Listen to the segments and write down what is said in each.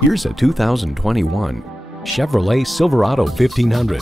Here's a 2021 Chevrolet Silverado 1500.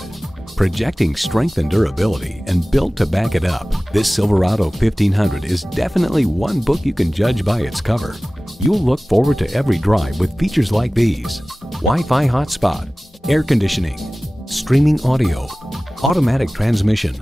Projecting strength and durability and built to back it up, this Silverado 1500 is definitely one book you can judge by its cover. You'll look forward to every drive with features like these. Wi-Fi hotspot, air conditioning, streaming audio, automatic transmission,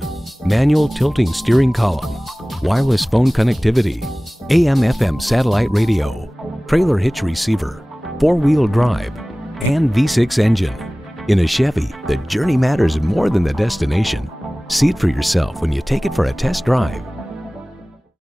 manual tilting steering column, wireless phone connectivity, AM FM satellite radio, trailer hitch receiver, four-wheel drive, and V6 engine. In a Chevy, the journey matters more than the destination. See it for yourself when you take it for a test drive.